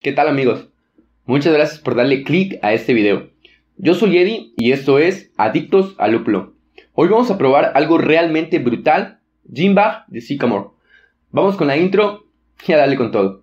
¿Qué tal amigos? Muchas gracias por darle clic a este video. Yo soy Eddie y esto es Adictos al Lúpulo. Hoy vamos a probar algo realmente brutal, Jimbach de Sycamore. Vamos con la intro y a darle con todo.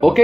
Ok,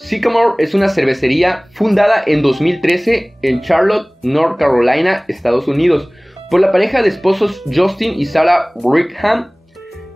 Sycamore es una cervecería fundada en 2013 en Charlotte, North Carolina, Estados Unidos, por la pareja de esposos Justin y Sarah Rickham.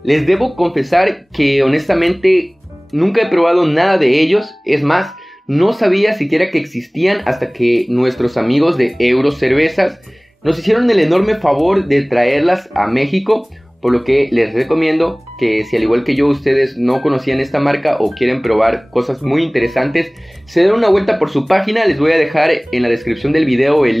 Les debo confesar que honestamente nunca he probado nada de ellos, es más, no sabía siquiera que existían hasta que nuestros amigos de Euro Cervezas nos hicieron el enorme favor de traerlas a México por lo que les recomiendo que si al igual que yo ustedes no conocían esta marca o quieren probar cosas muy interesantes, se den una vuelta por su página, les voy a dejar en la descripción del video el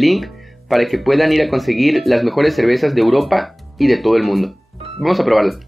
link para que puedan ir a conseguir las mejores cervezas de Europa y de todo el mundo. Vamos a probarla.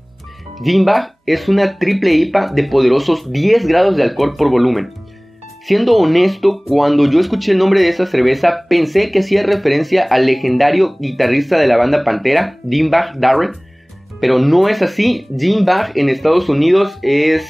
Jimbach es una triple IPA de poderosos 10 grados de alcohol por volumen. Siendo honesto, cuando yo escuché el nombre de esa cerveza, pensé que hacía referencia al legendario guitarrista de la banda Pantera, Dimbach Darrell, pero no es así. Jim Bag en Estados Unidos es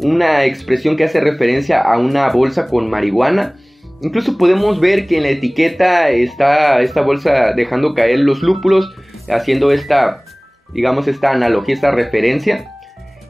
una expresión que hace referencia a una bolsa con marihuana. Incluso podemos ver que en la etiqueta está esta bolsa dejando caer los lúpulos, haciendo esta, digamos, esta analogía, esta referencia.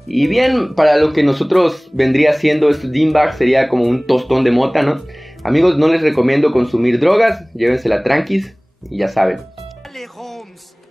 Y bien, para lo que nosotros vendría siendo este Bag sería como un tostón de mota, ¿no? Amigos, no les recomiendo consumir drogas, llévensela tranquis y ya saben.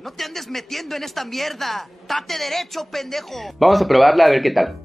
No te andes metiendo en esta mierda. Date derecho, pendejo. Vamos a probarla a ver qué tal.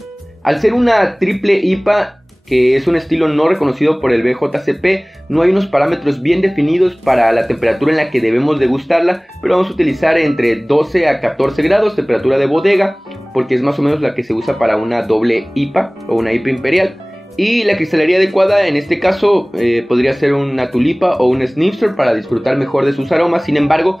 Al ser una triple IPA, que es un estilo no reconocido por el BJCP, no hay unos parámetros bien definidos para la temperatura en la que debemos degustarla, pero vamos a utilizar entre 12 a 14 grados, temperatura de bodega, porque es más o menos la que se usa para una doble IPA o una IPA imperial. Y la cristalería adecuada en este caso eh, podría ser una tulipa o un snifter para disfrutar mejor de sus aromas. Sin embargo,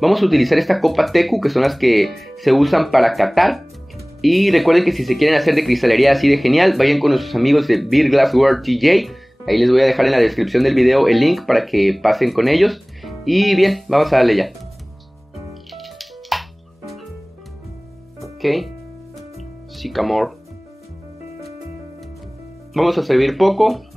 vamos a utilizar esta copa Teku que son las que se usan para catar. Y recuerden que si se quieren hacer de cristalería así de genial, vayan con nuestros amigos de Beer Glass World TJ. Ahí les voy a dejar en la descripción del video el link para que pasen con ellos. Y bien, vamos a darle ya. Ok. Sycamore. Vamos a servir poco.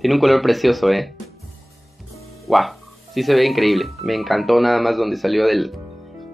Tiene un color precioso, ¿eh? ¡Wow! Sí se ve increíble. Me encantó nada más donde salió del,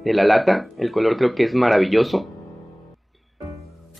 de la lata. El color creo que es maravilloso.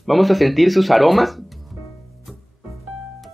Vamos a sentir sus aromas.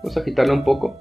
Vamos a quitarle un poco.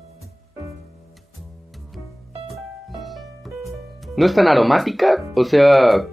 No es tan aromática, o sea,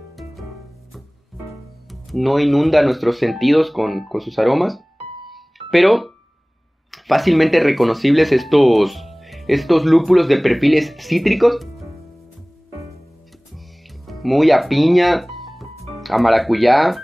no inunda nuestros sentidos con, con sus aromas. Pero fácilmente reconocibles estos, estos lúpulos de perfiles cítricos. Muy a piña, a maracuyá,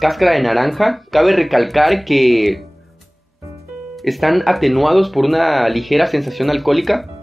cáscara de naranja. Cabe recalcar que están atenuados por una ligera sensación alcohólica.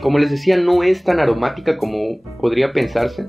Como les decía, no es tan aromática como podría pensarse.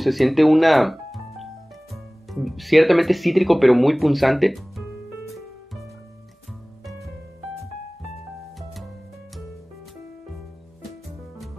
Se siente una... Ciertamente cítrico, pero muy punzante.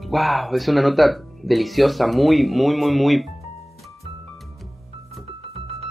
Wow, es una nota deliciosa, muy, muy, muy, muy...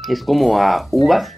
Es como a uvas.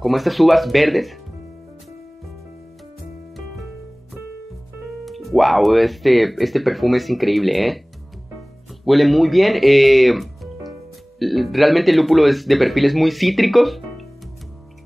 Como estas uvas verdes. wow, este, este perfume es increíble, ¿eh? Huele muy bien. Eh, realmente el lúpulo es de perfiles muy cítricos,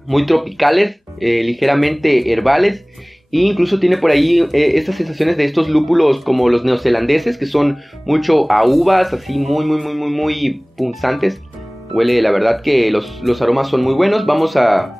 muy tropicales, eh, ligeramente herbales. E incluso tiene por ahí eh, estas sensaciones de estos lúpulos como los neozelandeses, que son mucho a uvas, así muy, muy, muy, muy, muy punzantes. Huele, la verdad que los, los aromas son muy buenos. Vamos a,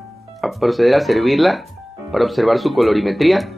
proceder a servirla para observar su colorimetría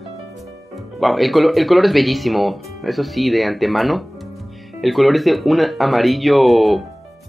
el color, es bellísimo, eso sí, de antemano. El color es de un amarillo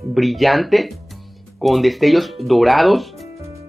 brillante, con destellos dorados,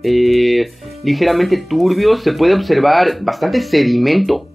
eh, ligeramente turbios. Se puede observar bastante sedimento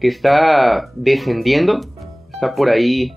que está descendiendo. Está por ahí.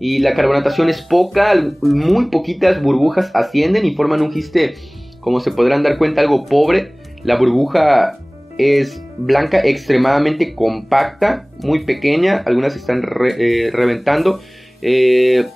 Y la carbonatación es poca, muy poquitas burbujas ascienden y forman un giste, como se podrán dar cuenta, algo pobre. La burbuja es blanca, extremadamente compacta, muy pequeña, algunas están eh, reventando. Eh,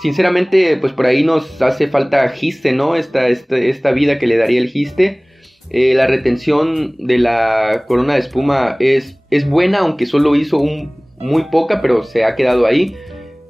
sinceramente, pues por ahí nos hace falta giste, ¿no? Esta, esta, vida que le daría el giste. Eh, la retención de la corona de espuma es, es buena, aunque solo hizo un, muy poca, pero se ha quedado ahí.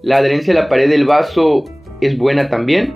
La adherencia a la pared del vaso es buena también.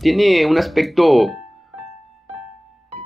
Tiene un aspecto,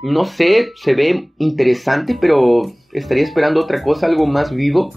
no sé, se ve interesante, pero estaría esperando otra cosa, algo más vivo.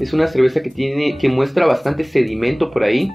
Es una cerveza que tiene, que muestra bastante sedimento por ahí.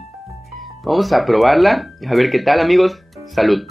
Vamos a probarla, a ver qué tal, amigos. Salud.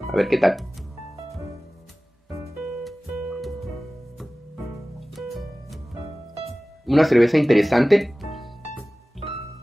A ver qué tal. Una cerveza interesante.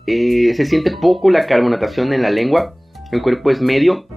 Eh, se siente poco la carbonatación en la lengua. El cuerpo es medio.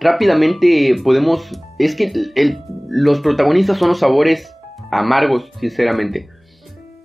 Rápidamente podemos... Es que los protagonistas son los sabores amargos, sinceramente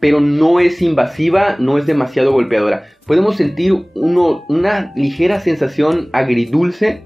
pero no es invasiva, no es demasiado golpeadora. Podemos sentir una ligera sensación agridulce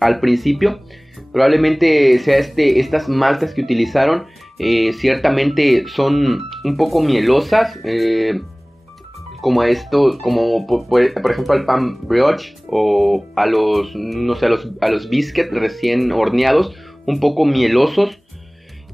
al principio. Probablemente sea este, estas maltas que utilizaron. Eh, ciertamente son un poco mielosas. Eh, como a esto, como por, ejemplo al pan brioche o a los, no sé, a los, a los biscuits recién horneados, un poco mielosos.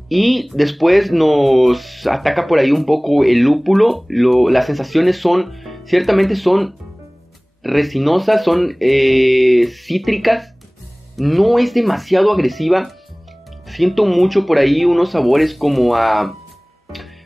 Y después nos ataca por ahí un poco el lúpulo. las sensaciones son, ciertamente son resinosas, son eh, cítricas. No es demasiado agresiva. Siento mucho por ahí unos sabores como a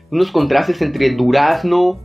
unos contrastes entre durazno,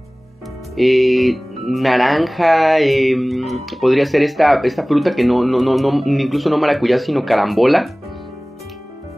eh, naranja, em, podría ser esta, esta fruta que no, no, no, no, incluso no maracuyá, sino carambola.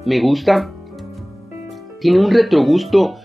Me gusta. Tiene un retrogusto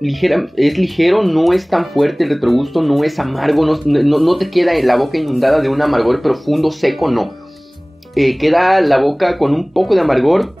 ligera, es ligero, no es tan fuerte el retrogusto, no es amargo, no, te queda en la boca inundada de un amargor profundo, seco, no. Eh, queda la boca con un poco de amargor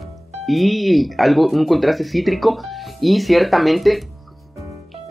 y algo, un contraste cítrico y ciertamente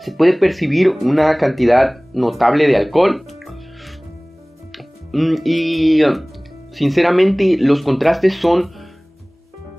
se puede percibir una cantidad notable de alcohol. Mm, y sinceramente los contrastes son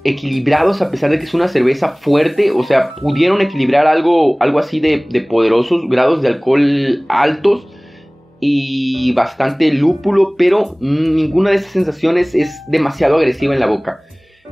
equilibrados a pesar de que es una cerveza fuerte. O sea, pudieron equilibrar algo, algo así de, poderosos, grados de alcohol altos y bastante lúpulo, pero ninguna de esas sensaciones es demasiado agresiva en la boca.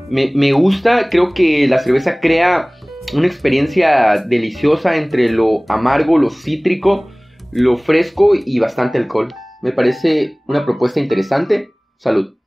Me, gusta, creo que la cerveza crea una experiencia deliciosa entre lo amargo, lo cítrico, lo fresco y bastante alcohol. Me parece una propuesta interesante. Salud.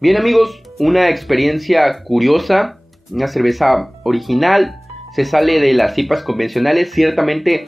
Bien amigos, una experiencia curiosa, una cerveza original, se sale de las IPAs convencionales, ciertamente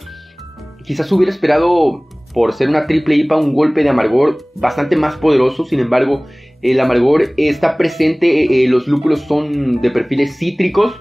quizás hubiera esperado por ser una triple IPA un golpe de amargor bastante más poderoso, sin embargo el amargor está presente, eh, eh, los lúpulos son de perfiles cítricos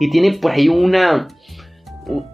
y tiene por ahí una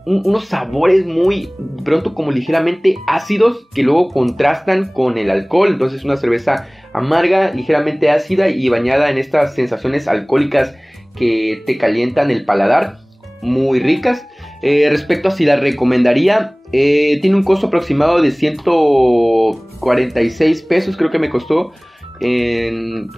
unos sabores muy pronto como ligeramente ácidos que luego contrastan con el alcohol. Entonces es una cerveza amarga, ligeramente ácida y bañada en estas sensaciones alcohólicas que te calientan el paladar. Muy ricas. Eh, respecto a si la recomendaría, eh, tiene un costo aproximado de 146 pesos, creo que me costó.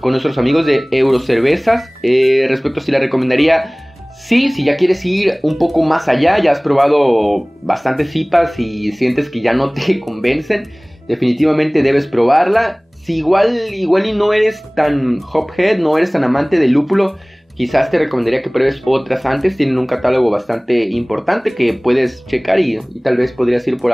con nuestros amigos de Eurocervezas. Eh, respecto a si la recomendaría, Sí, si ya quieres ir un poco más allá, ya has probado bastantes cipas y sientes que ya no te convencen, definitivamente debes probarla. Si igual, igual y no eres tan hophead, no eres tan amante del lúpulo, quizás te recomendaría que pruebes otras antes. Tienen un catálogo bastante importante que puedes checar y, tal vez podrías ir por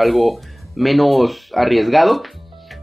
algo menos arriesgado.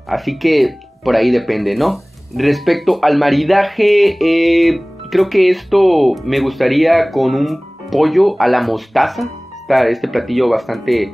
Así que por ahí depende, ¿no? Respecto al maridaje, eh, creo que esto me gustaría con un pollo a la mostaza. Está este platillo bastante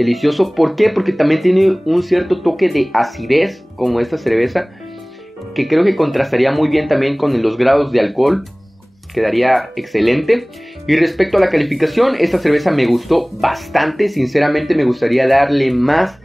delicioso. ¿Por qué? Porque también tiene un cierto toque de acidez como esta cerveza. Que creo que contrastaría muy bien también con los grados de alcohol. Quedaría excelente. Y respecto a la calificación, esta cerveza me gustó bastante. Sinceramente me gustaría darle más.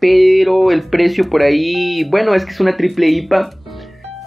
Pero el precio por ahí, bueno, es que es una triple IPA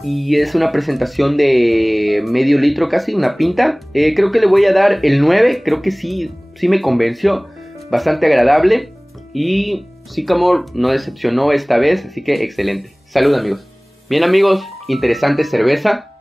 y es una presentación de medio litro casi, una pinta. Eh, creo que le voy a dar el 9, creo que sí, sí me convenció, bastante agradable y Sycamore no decepcionó esta vez, así que excelente. Salud amigos. Bien amigos, interesante cerveza.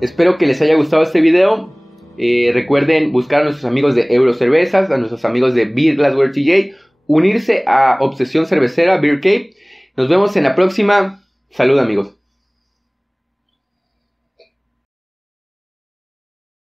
Espero que les haya gustado este video. Eh, recuerden buscar a nuestros amigos de Euro Cervezas, a nuestros amigos de Beer Glassware TJ, unirse a Obsesión Cervecera Beer Cape. Nos vemos en la próxima. Salud amigos.